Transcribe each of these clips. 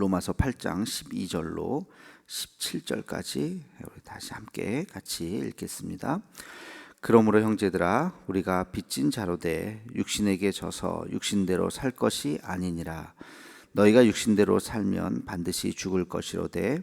로마서 8장 12절로 17절까지 우리 다시 함께 같이 읽겠습니다. 그러므로 형제들아 우리가 빚진 자로 돼 육신에게 져서 육신대로 살 것이 아니니라 너희가 육신대로 살면 반드시 죽을 것이로되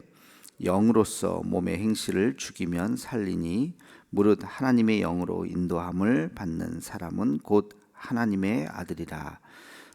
영으로서 몸의 행실을 죽이면 살리니 무릇 하나님의 영으로 인도함을 받는 사람은 곧 하나님의 아들이라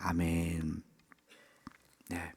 아멘. 네.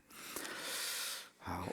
아,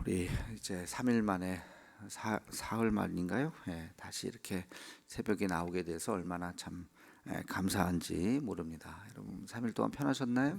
우리 이제 3일 만에 사, 사흘 만인가요? 예, 다시 이렇게 새벽에 나오게 돼서 얼마나 참 예, 감사한지 모릅니다. 여러분 3일 동안 편하셨나요?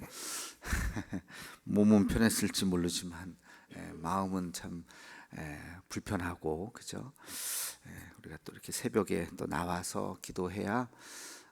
몸은 편했을지 모르지만 예, 마음은 참 예, 불편하고 그죠? 예, 우리가 또 이렇게 새벽에 또 나와서 기도해야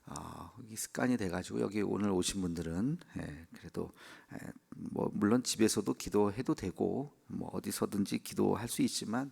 어, 이 습관이 돼가지고 여기 오늘 오신 분들은 예, 그래도 예, 뭐 물론 집에서도 기도해도 되고 뭐 어디서든지 기도할 수 있지만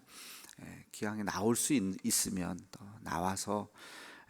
예, 기왕에 나올 수 있, 있으면 또 나와서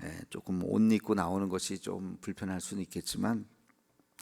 예, 조금 옷 입고 나오는 것이 좀 불편할 수는 있겠지만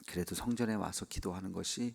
그래도 성전에 와서 기도하는 것이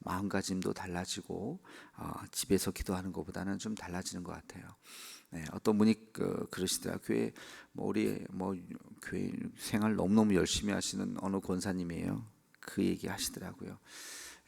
마음가짐도 달라지고 어, 집에서 기도하는 것보다는 좀 달라지는 것 같아요. 네, 어떤 분이 그, 그러시더라 교회 뭐 우리 뭐 교회 생활 너무 너무 열심히 하시는 어느 권사님이에요. 그 얘기 하시더라고요.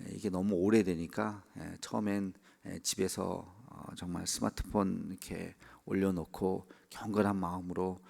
예, 이게 너무 오래되니까 예, 처음엔 예, 집에서 어, 정말 스마트폰 이렇게 올려놓고 경건한 마음으로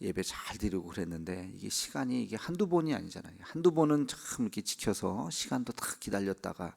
예배 잘 드리고 그랬는데 이게 시간이 이게 한두 번이 아니잖아요. 한두 번은 참 이렇게 지켜서 시간도 딱 기다렸다가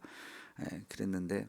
예, 그랬는데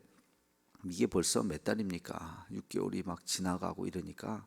이게 벌써 몇 달입니까? 6개월이 막 지나가고 이러니까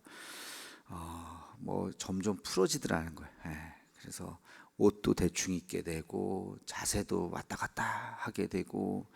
어, 뭐 점점 풀어지더라는 거예요. 예, 그래서 옷도 대충 입게 되고 자세도 왔다 갔다 하게 되고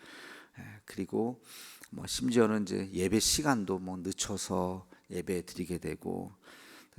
예, 그리고 뭐 심지어는 이제 예배 시간도 뭐 늦춰서 예배 드리게 되고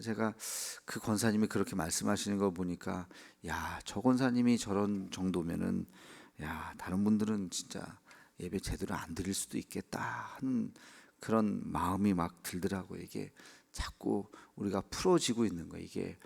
제가 그 권사님이 그렇게 말씀하시는 거 보니까 야 저 권사님이 저런 정도면은 야 다른 분들은 진짜 예배 제대로 안 드릴 수도 있겠다 하는 그런 마음이 막 들더라고요. 이게 자꾸 우리가 풀어지고 있는 거 이게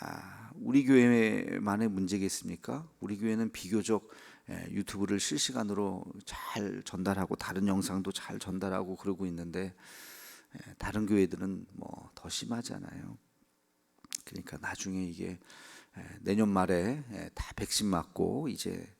아, 우리 교회만의 문제겠습니까? 우리 교회는 비교적 예, 유튜브를 실시간으로 잘 전달하고 다른 영상도 잘 전달하고 그러고 있는데 예, 다른 교회들은 뭐 더 심하잖아요. 그러니까 나중에 이게 예, 내년 말에 다 백신 맞고 이제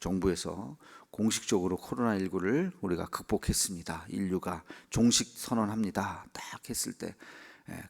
정부에서 공식적으로 코로나 19를 우리가 극복했습니다. 인류가 종식 선언합니다. 딱 했을 때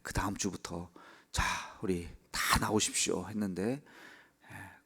그 다음 주부터 자 우리 다 나오십시오 했는데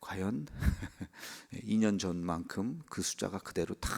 과연 2년 전만큼 그 숫자가 그대로 탁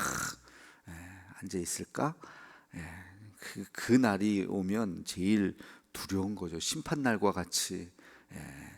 앉아 있을까? 그, 그 날이 오면 제일 두려운 거죠. 심판 날과 같이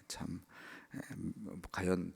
참 과연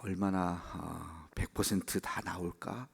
얼마나 100%다 어, 나올까?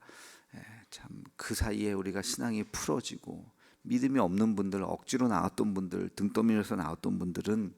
참그 사이에 우리가 신앙이 풀어지고 믿음이 없는 분들, 억지로 나왔던 분들, 등 떠밀려서 나왔던 분들은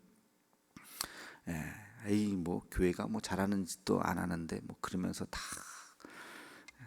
에이 뭐 교회가 뭐 잘하는 짓도 안 하는데 뭐 그러면서 다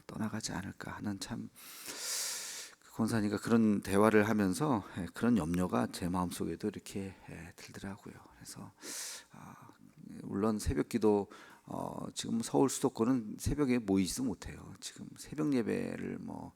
떠나가지 않을까 하는 참그 권사님과 그런 대화를 하면서 그런 염려가 제 마음속에도 이렇게 들더라고요. 그래서 아, 물론 새벽기도 어, 지금 서울 수도권은 새벽에 모이지도 못해요. 지금 새벽 예배를 뭐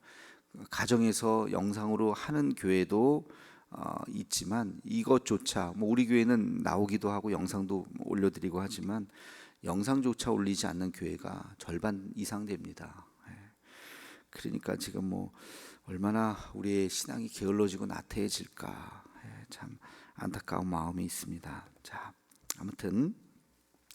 가정에서 영상으로 하는 교회도 어, 있지만 이것조차 뭐 우리 교회는 나오기도 하고 영상도 올려드리고 하지만 영상조차 올리지 않는 교회가 절반 이상 됩니다. 예. 그러니까 지금 뭐 얼마나 우리의 신앙이 게을러지고 나태해질까 예, 참 안타까운 마음이 있습니다. 자 아무튼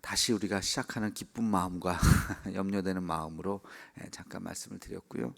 다시 우리가 시작하는 기쁜 마음과 염려되는 마음으로 예, 잠깐 말씀을 드렸고요.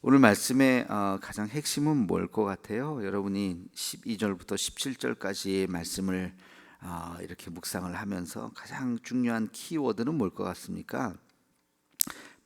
오늘 말씀의 어, 가장 핵심은 뭘 것 같아요? 여러분이 12절부터 17절까지의 말씀을 어, 이렇게 묵상을 하면서 가장 중요한 키워드는 뭘 것 같습니까?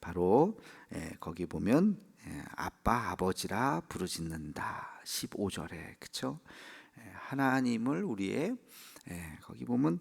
바로 예, 거기 보면 예, 아빠 아버지라 부르짖는다. 15절에 그쵸? 예, 하나님을 우리의 예, 거기 보면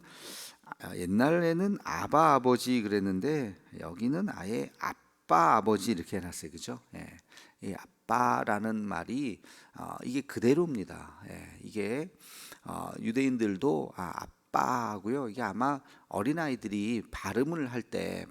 아, 옛날에는 아바 아버지 그랬는데 여기는 아예 아빠 아버지 이렇게 해놨어요. 그죠? 예, 이 아빠라는 말이 어, 이게 그대로입니다. 예, 이게 어, 유대인들도 아, 아빠고요. 이게 아마 어린 아이들이 발음을 할때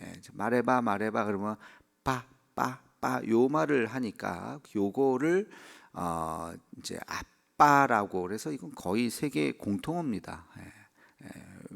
예, 이제 말해봐 말해봐 그러면 빠빠 빠 요 말을 하니까 요거를 어 이제 아빠라고 그래서 이건 거의 세계 공통어입니다. 예, 예,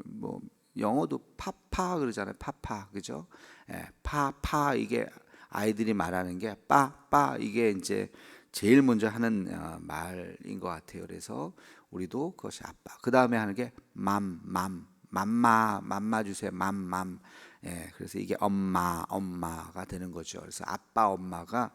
뭐 영어도 파파 그러잖아요. 파파 그죠? 예, 파파 이게 아이들이 말하는 게 빠빠 이게 이제 제일 먼저 하는 어, 말인 것 같아요. 그래서 우리도 그것이 아빠. 그 다음에 하는 게 맘, 맘, 맘마, 맘마 주세요. 맘, 맘. 예, 그래서 이게 엄마, 엄마가 되는 거죠. 그래서 아빠, 엄마가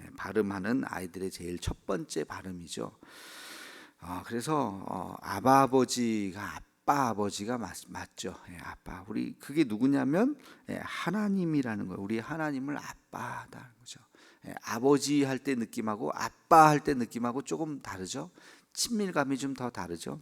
예, 발음하는 아이들의 제일 첫 번째 발음이죠. 어, 그래서 어, 아바 아버지가 아빠 아버지가 맞, 맞죠. 예, 아빠. 우리 그게 누구냐면 예, 하나님이라는 거예요. 우리 하나님을 아빠다는 거죠. 예, 아버지 할 때 느낌하고 아빠 할 때 느낌하고 조금 다르죠. 친밀감이 좀 더 다르죠.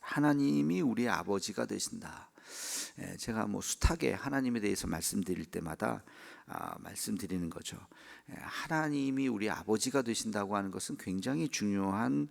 하나님이 우리의 아버지가 되신다. 예, 제가 뭐 숱하게 하나님에 대해서 말씀드릴 때마다 아, 말씀드리는 거죠. 예, 하나님이 우리 아버지가 되신다고 하는 것은 굉장히 중요한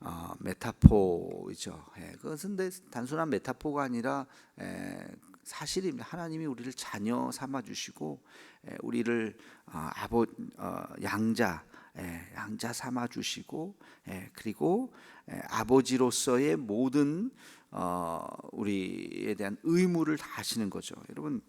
어, 메타포이죠. 예, 그것은 단순한 메타포가 아니라 예, 사실입니다. 하나님이 우리를 자녀 삼아 주시고 예, 우리를 어, 아버 어, 양자 예, 양자 삼아 주시고 예, 그리고 예, 아버지로서의 모든 어, 우리에 대한 의무를 다 하시는 거죠. 여러분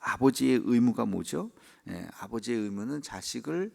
아버지의 의무가 뭐죠? 예, 아버지의 의무는 자식을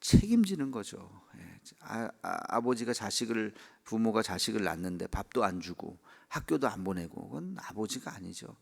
책임지는 거죠. 예, 아, 아, 버지가 자식을 부모가 자식을 낳는데 밥도 안 주고 학교도 안 보내고 그건 아버지가 아니죠.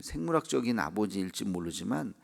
생물학적인 아버지일지 모르지만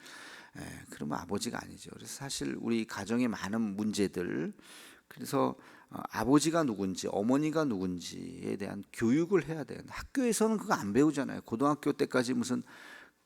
예, 그러면 아버지가 아니죠. 그래서 사실 우리 가정의 많은 문제들 그래서 어, 아버지가 누군지 어머니가 누군지에 대한 교육을 해야 돼요. 학교에서는 그거 안 배우잖아요. 고등학교 때까지 무슨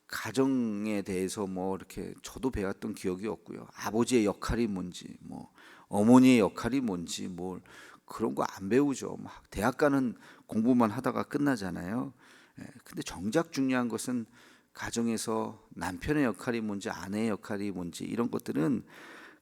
가정에 대해서 뭐 이렇게 저도 배웠던 기억이 없고요. 아버지의 역할이 뭔지, 뭐 어머니의 역할이 뭔지, 뭐 그런 거 안 배우죠. 대학 가는 공부만 하다가 끝나잖아요. 예, 근데 정작 중요한 것은 가정에서 남편의 역할이 뭔지, 아내의 역할이 뭔지 이런 것들은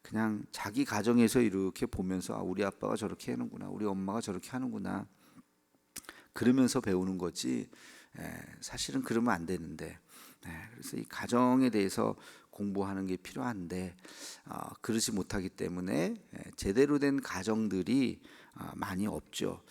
그냥 자기 가정에서 이렇게 보면서 아, 우리 아빠가 저렇게 하는구나, 우리 엄마가 저렇게 하는구나. 그러면서 배우는 거지. 에, 사실은 그러면 안 되는데. 에, 그래서 이 가정에 대해서 공부하는 게 필요한데 어, 그러지 못하기 때문에 에, 제대로 된 가정들이 어, 많이 없죠.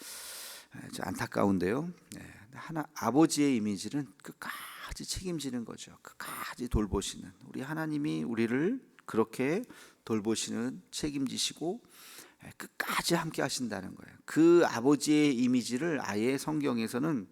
에, 안타까운데요. 에, 하나 아버지의 이미지는 끝까지 책임지는 거죠. 끝까지 돌보시는 우리 하나님이 우리를 그렇게 돌보시는 책임지시고 예, 끝까지 함께 하신다는 거예요. 그 아버지의 이미지를 아예 성경에서는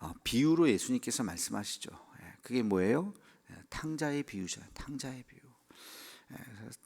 어, 비유로 예수님께서 말씀하시죠. 예, 그게 뭐예요? 예, 탕자의 비유죠. 탕자의 비유.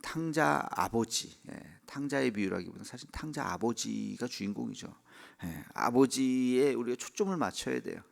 탕자 아버지, 탕자의 비유라기보다는 사실 탕자 아버지가 주인공이죠. 아버지에 우리가 초점을 맞춰야 돼요.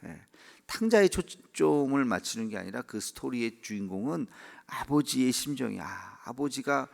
탕자의 초점을 맞추는 게 아니라 그 스토리의 주인공은 아버지의 심정이 아, 아버지가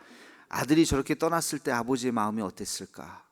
아들이 저렇게 떠났을 때 아버지의 마음이 어땠을까?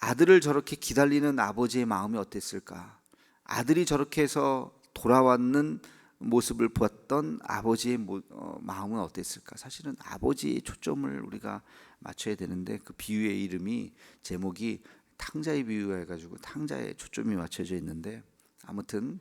아들을 저렇게 기다리는 아버지의 마음이 어땠을까? 아들이 저렇게 해서 돌아왔는 모습을 보았던 아버지의 어, 마음은 어땠을까? 사실은 아버지의 초점을 우리가 맞춰야 되는데 그 비유의 이름이 제목이 탕자의 비유가 해가지고 탕자의 초점이 맞춰져 있는데 아무튼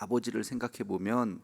아버지를 생각해 보면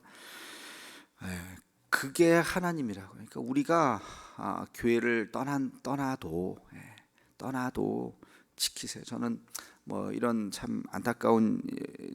그게 하나님이라고. 그러니까 우리가 아, 교회를 떠난 떠나도 예, 떠나도 지키세요. 저는 뭐 이런 참 안타까운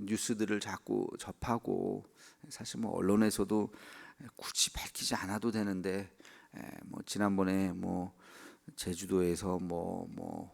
뉴스들을 자꾸 접하고 사실 뭐 언론에서도 굳이 밝히지 않아도 되는데 예, 뭐 지난번에 뭐 제주도에서 뭐뭐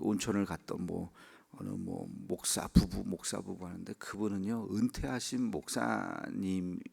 온천을 갔던 뭐 어느 뭐 목사 부부 목사 부부 하는데 그분은요 은퇴하신 목사님이에요.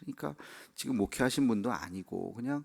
그러니까 지금 목회하신 분도 아니고 그냥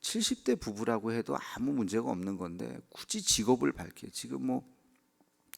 70대 부부라고 해도 아무 문제가 없는 건데 굳이 직업을 밝혀 지금 뭐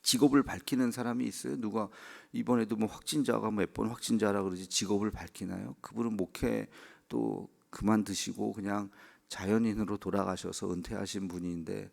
직업을 밝히는 사람이 있어요. 누가 이번에도 뭐 확진자가 몇 번 확진자라 그러지 직업을 밝히나요? 그분은 목회 또 그만두시고 그냥 자연인으로 돌아가셔서 은퇴하신 분인데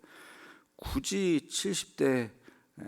굳이 70대 에,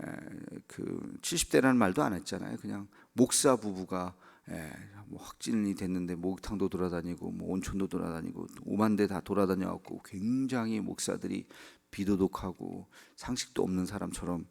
그 70대라는 말도 안 했잖아요. 그냥 목사 부부가 에, 뭐 확진이 됐는데 목욕탕도 돌아다니고 뭐 온천도 돌아다니고 오만 대 다 돌아다녀 갖고 굉장히 목사들이 비도덕하고 상식도 없는 사람처럼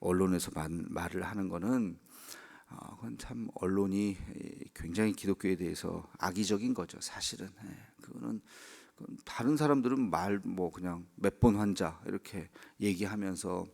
언론에서 말, 말을 하는 거는 어, 그건 참 언론이 굉장히 기독교에 대해서 악의적인 거죠. 사실은 예, 그거는 다른 사람들은 말 뭐 그냥 몇 번 환자 이렇게 얘기하면서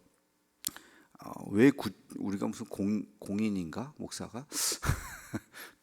어, 왜 구, 우리가 무슨 공, 공인인가 목사가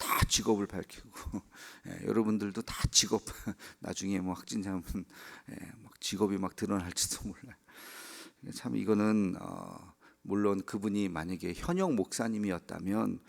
다 직업을 밝히고 예, 여러분들도 다 직업 나중에 뭐 확진자면 예, 막 직업이 막 드러날지도 몰라요. 참 이거는 어, 물론 그분이 만약에 현역 목사님이었다면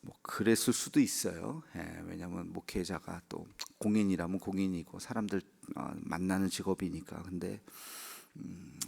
뭐 그랬을 수도 있어요. 예, 왜냐하면 목회자가 또 공인이라면 공인이고 사람들 어, 만나는 직업이니까. 근데 음,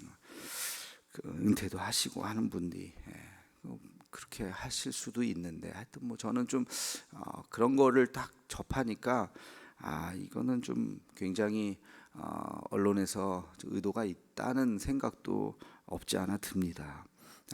그 은퇴도 하시고 하는 분들이 예, 그 그렇게 하실 수도 있는데 하여튼 뭐 저는 좀 어, 그런 거를 딱 접하니까 아 이거는 좀 굉장히 어, 언론에서 의도가 있다는 생각도 없지 않아 듭니다.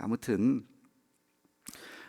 아무튼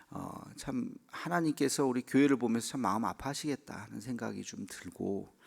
어, 참 하나님께서 우리 교회를 보면서 참 마음 아파하시겠다 하는 생각이 좀 들고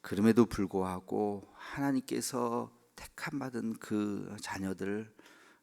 그럼에도 불구하고 하나님께서 택함 받은 그 자녀들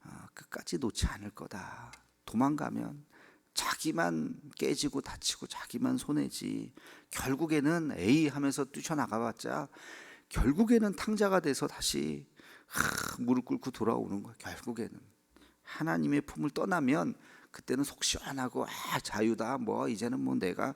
어, 끝까지 놓지 않을 거다. 도망가면 자기만 깨지고 다치고 자기만 손해지. 결국에는 A 하면서 뛰쳐나가봤자 결국에는 탕자가 돼서 다시 하, 무릎 꿇고 돌아오는 거야. 결국에는 하나님의 품을 떠나면 그때는 속 시원하고 아 자유다. 뭐 이제는 뭐 내가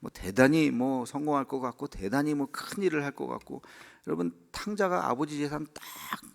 뭐 대단히 뭐 성공할 것 같고 대단히 뭐 큰 일을 할 것 같고 여러분 탕자가 아버지 재산 딱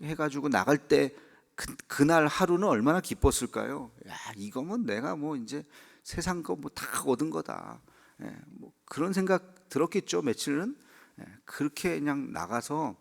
해가지고 나갈 때 그, 그날 하루는 얼마나 기뻤을까요? 야 이거면 내가 뭐 이제 세상 거 뭐 다 얻은 거다. 예, 뭐 그런 생각 들었겠죠 며칠은 예, 그렇게 그냥 나가서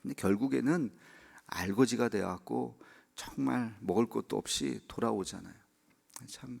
근데 결국에는 알거지가 되어갖고 정말 먹을 것도 없이 돌아오잖아요. 참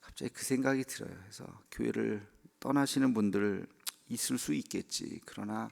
갑자기 그 생각이 들어요. 그래서 교회를 떠나시는 분들 있을 수 있겠지. 그러나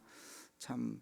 참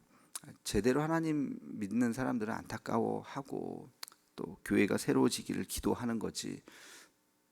제대로 하나님 믿는 사람들은 안타까워하고 또 교회가 새로워지기를 기도하는 거지.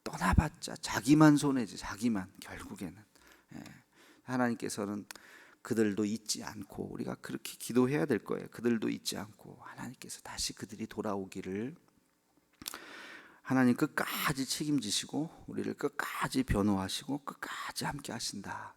떠나봤자 자기만 손해지. 자기만 결국에는 예. 하나님께서는 그들도 잊지 않고 우리가 그렇게 기도해야 될 거예요. 그들도 잊지 않고 하나님께서 다시 그들이 돌아오기를 하나님 끝까지 책임지시고 우리를 끝까지 변호하시고 끝까지 함께 하신다.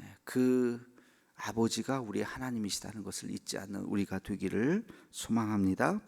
예, 그 아버지가 우리의 하나님이시다는 것을 잊지 않는 우리가 되기를 소망합니다.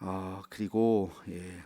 어, 그리고 예,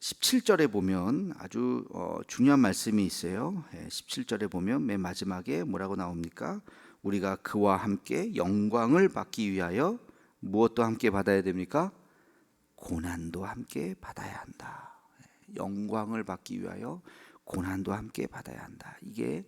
17절에 보면 아주 어, 중요한 말씀이 있어요. 예, 17절에 보면 맨 마지막에 뭐라고 나옵니까? 우리가 그와 함께 영광을 받기 위하여 무엇도 함께 받아야 됩니까? 고난도 함께 받아야 한다. 예, 영광을 받기 위하여 고난도 함께 받아야 한다. 이게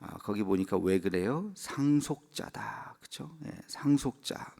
아, 거기 보니까 왜 그래요? 상속자다. 그렇죠? 예, 상속자.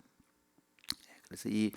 그래서 이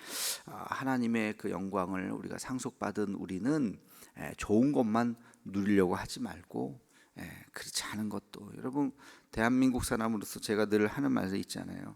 아, 하나님의 그 영광을 우리가 상속받은 우리는 예, 좋은 것만 누리려고 하지 말고 예, 그렇지 않은 것도 여러분 대한민국 사람으로서 제가 늘 하는 말이 있잖아요.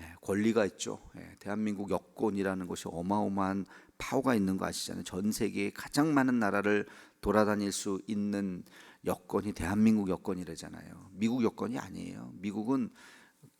예, 권리가 있죠. 대한민국 여권이라는 것이 어마어마한 파워가 있는 거 아시잖아요. 전 세계에 가장 많은 나라를 돌아다닐 수 있는 여권이 대한민국 여권이라잖아요. 미국 여권이 아니에요. 미국은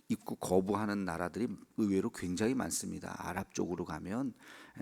입국 거부하는 나라들이 의외로 굉장히 많습니다. 아랍 쪽으로 가면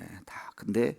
예, 다. 근데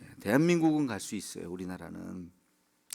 예, 대한민국은 갈 수 있어요. 우리나라는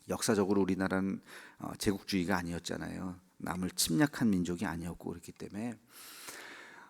역사적으로 우리나라는 어, 제국주의가 아니었잖아요. 남을 침략한 민족이 아니었고 그렇기 때문에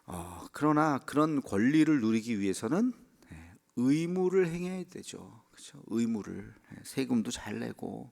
어, 그러나 그런 권리를 누리기 위해서는 예, 의무를 행해야 되죠. 그렇죠? 의무를 세금도 잘 내고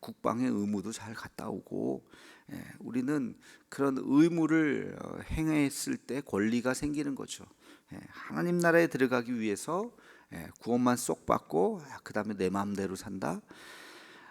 국방의 의무도 잘 갔다 오고 예, 우리는 그런 의무를 어, 행했을 때 권리가 생기는 거죠. 예, 하나님 나라에 들어가기 위해서 예, 구원만 쏙 받고 아, 그 다음에 내 마음대로 산다.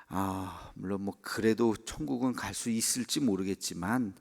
아 물론 뭐 그래도 천국은 갈 수 있을지 모르겠지만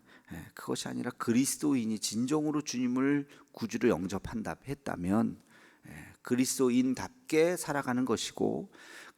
그것이 아니라 그리스도인이 진정으로 주님을 구주로 영접한다 했다면 그리스도인답게 살아가는 것이고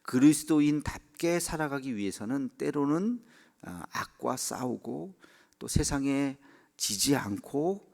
그리스도인답게 살아가기 위해서는 때로는 어, 악과 싸우고 또 세상에 지지 않고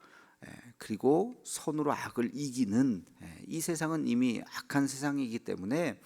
그리고 손으로 악을 이기는 이 세상은 이미 악한 세상이기 때문에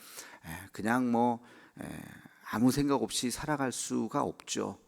그냥 뭐 아무 생각 없이 살아갈 수가 없죠.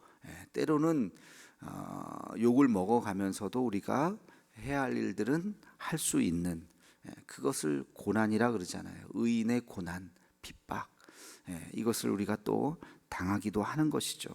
때로는 어, 욕을 먹어가면서도 우리가 해야 할 일들은 할 수 있는 그것을 고난이라 그러잖아요. 의인의 고난, 핍박 이것을 우리가 또 당하기도 하는 것이죠.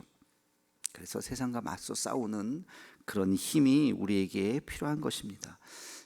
그래서 세상과 맞서 싸우는 그런 힘이 우리에게 필요한 것입니다.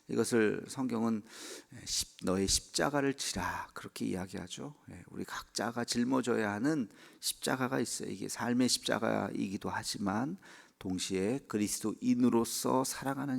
이것을 성경은 너의 십자가를 지라 그렇게 이야기하죠. 예, 우리 각자가 짊어져야 하는 십자가가 있어요. 이게 삶의 십자가이기도 하지만 동시에 그리스도인으로서 살아가는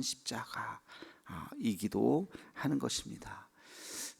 십자가이기도 하는 것입니다.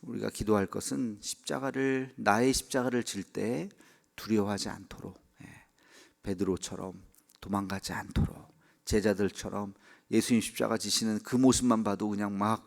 우리가 기도할 것은 십자가를 나의 십자가를 질 때 두려워하지 않도록 예, 베드로처럼 도망가지 않도록 제자들처럼 예수님 십자가 지시는 그 모습만 봐도 그냥 막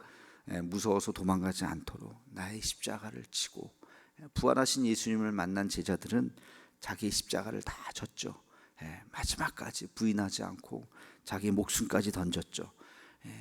예, 무서워서 도망가지 않도록 나의 십자가를 지고 예, 부활하신 예수님을 만난 제자들은 자기 십자가를 다 졌죠. 예, 마지막까지 부인하지 않고 자기 목숨까지 던졌죠.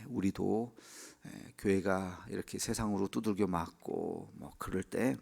우리도 교회가 이렇게 세상으로 두들겨 맞고 뭐 그럴 때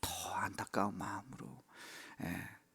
더 안타까운 마음으로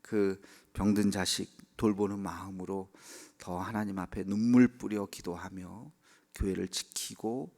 그 병든 자식 돌보는 마음으로 더 하나님 앞에 눈물 뿌려 기도하며 교회를 지키고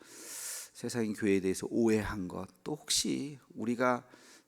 세상의 교회에 대해서 오해한 것 또 혹시 우리가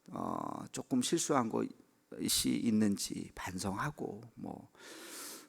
어 조금 실수한 것이 있는지 반성하고 뭐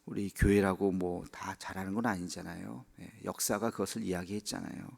우리 교회라고 뭐 다 잘하는 건 아니잖아요. 예, 역사가 그것을 이야기했잖아요.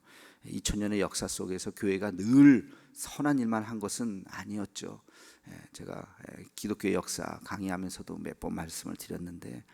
2000년의 역사 속에서 교회가 늘 선한 일만 한 것은 아니었죠. 예, 제가 예, 기독교의 역사 강의하면서도 몇 번 말씀을 드렸는데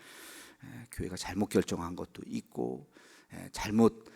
교회가 잘못 결정한 것도 있고 잘못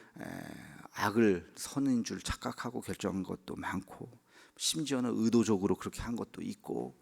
악을 선인 줄 착각하고 결정한 것도 많고 심지어는 의도적으로 그렇게 한 것도 있고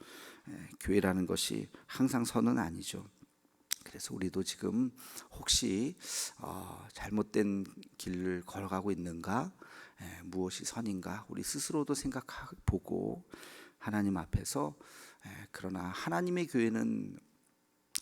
교회라는 것이 항상 선은 아니죠. 그래서 우리도 지금 혹시 어, 잘못된 길을 걸어가고 있는가, 무엇이 선인가, 우리 스스로도 생각하고 보고 하나님 앞에서 그러나 하나님의 교회는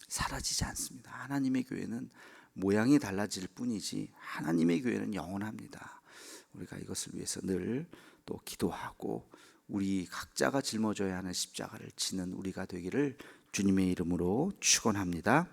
사라지지 않습니다. 하나님의 교회는 모양이 달라질 뿐이지 하나님의 교회는 영원합니다. 우리가 이것을 위해서 늘 또 기도하고 우리 각자가 짊어져야 하는 십자가를 지는 우리가 되기를 주님의 이름으로 축원합니다.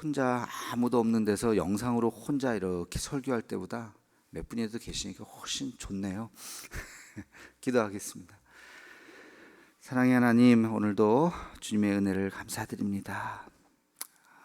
예. 혼자 아무도 없는 데서 영상으로 혼자 이렇게 설교할 때보다 몇 분이라도 계시니까 훨씬 좋네요. 기도하겠습니다. 사랑의 하나님, 오늘도 주님의 은혜를 감사드립니다.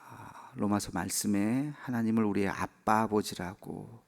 아, 로마서 말씀에 하나님을 우리의 아빠 아버지라고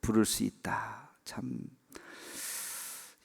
부를 수 있다. 참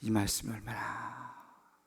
이 말씀이 얼마나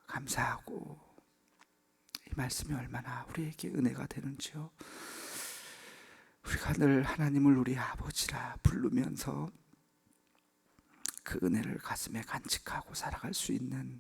감사하고 이 말씀이 얼마나 우리에게 은혜가 되는지요. 우리가 늘 하나님을 우리 아버지라 부르면서 그 은혜를 가슴에 간직하고 살아갈 수 있는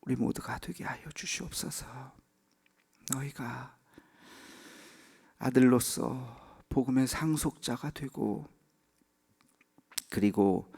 우리 모두가 되게 하여 주시옵소서. 너희가 아들로서 복음의 상속자가 되고 그리고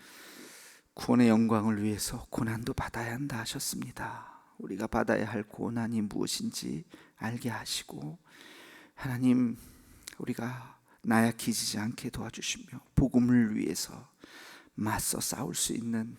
구원의 영광을 위해서 고난도 받아야 한다 하셨습니다. 우리가 받아야 할 고난이 무엇인지 알게 하시고 하나님 우리가 나약해지지 않게 도와주시며 복음을 위해서 맞서 싸울 수 있는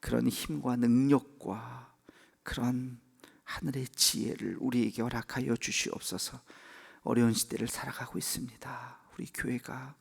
그런 힘과 능력과 그런 하늘의 지혜를 우리에게 허락하여 주시옵소서. 어려운 시대를 살아가고 있습니다. 우리 교회가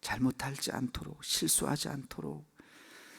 잘못하지 않도록 실수하지 않도록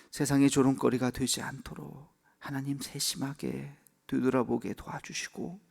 세상의 조롱거리가 되지 않도록 하나님 세심하게 되돌아보게 도와주시고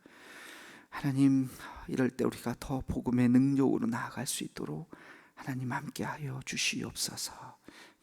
하나님 이럴 때 우리가 더 복음의 능력으로 나아갈 수 있도록 하나님 함께하여 주시옵소서.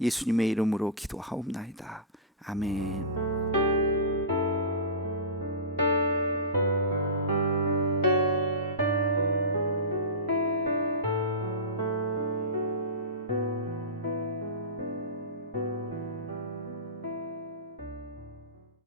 예수님의 이름으로 기도하옵나이다. 아멘.